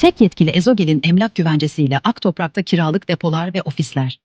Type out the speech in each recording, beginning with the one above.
Tek yetkili Ezogel'in emlak güvencesiyle ak toprakta kiralık depolar ve ofisler.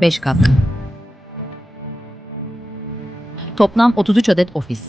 Beş katlı. Toplam 33 adet ofis.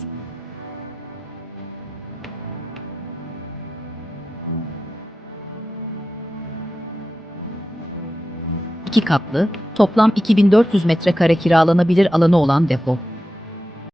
İki katlı, toplam 2400 metrekare kiralanabilir alanı olan depo.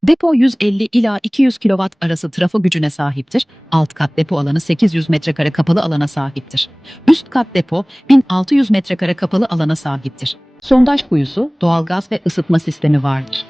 Depo 150 ila 200 kW arası trafo gücüne sahiptir. Alt kat depo alanı 800 metrekare kapalı alana sahiptir. Üst kat depo 1600 metrekare kapalı alana sahiptir. Sondaj kuyusu, doğalgaz ve ısıtma sistemi vardır.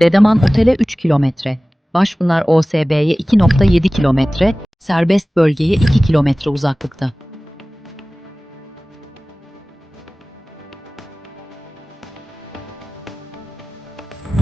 Dedeman Otel'e 3 kilometre. Başpınar OSB'ye 2.7 kilometre, serbest bölgeye 2 kilometre uzaklıkta.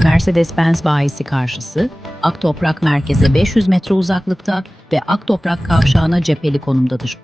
Mercedes-Benz bayisi karşısı, Aktoprak merkeze 500 metre uzaklıkta ve Aktoprak kavşağına cepheli konumdadır.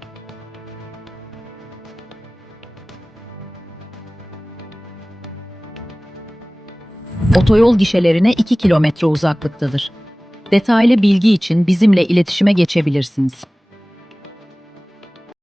Otoyol gişelerine 2 kilometre uzaklıktadır. Detaylı bilgi için bizimle iletişime geçebilirsiniz.